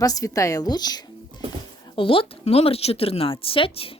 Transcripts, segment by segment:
Вас вітає Луч. Лот номер 14.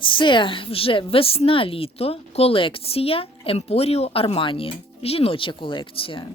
Це вже весна-літо колекція Емпоріо Армані. Жіноча колекція.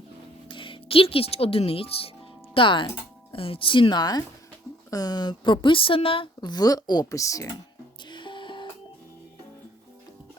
Кількість одиниць та е, ціна е, прописана в описі.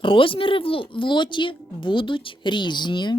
Розміри в лоті будуть різні.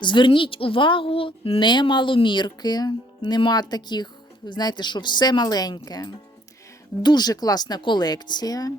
Зверніть увагу, не маломірки, нема таких, знаєте, що все маленьке. Дуже класна колекція.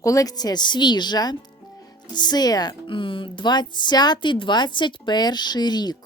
Колекція свіжа. Це 20-21 рік.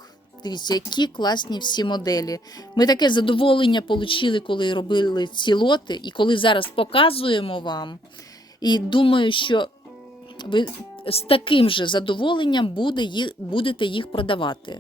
Дивіться, які класні всі моделі. Ми таке задоволення отримали, коли робили ці лоти, і коли зараз показуємо вам. І думаю, що ви з таким же задоволенням будете їх продавати.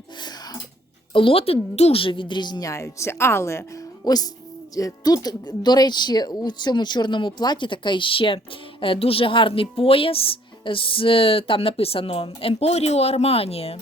Лоти дуже відрізняються, але ось е, тут, до речі, у цьому чорному платі такий ще е, дуже гарний пояс. З, там написано Емпоріо Армані.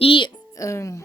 І е,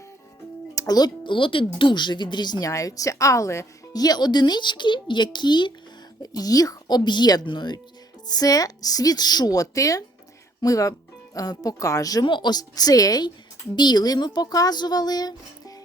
лот- лоти дуже відрізняються, але є одинички, які їх об'єднують. Це світшоти. Ми вам покажемо. Ось цей білий ми показували.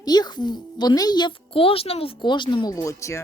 Їх вони є в кожному в кожному лоті.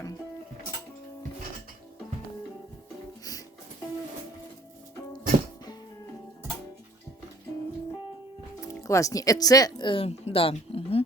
Класні. Е, Це, е, да. Угу.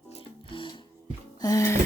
Е,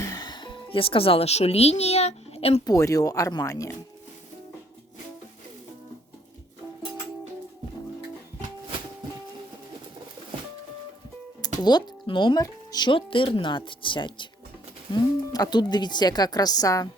я сказала, що лінія Емпоріо Армані. Лот номер 14. А тут дивіться, яка краса.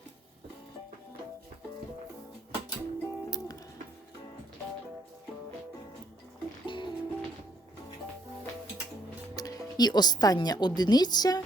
І остання одиниця.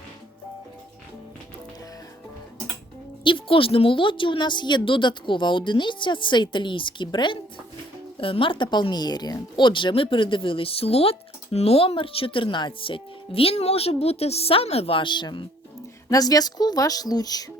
І в кожному лоті у нас є додаткова одиниця. Це італійський бренд Марта Палмієрі. Отже, ми передивились лот номер 14. Він може бути саме вашим. На зв'язку ваш луч.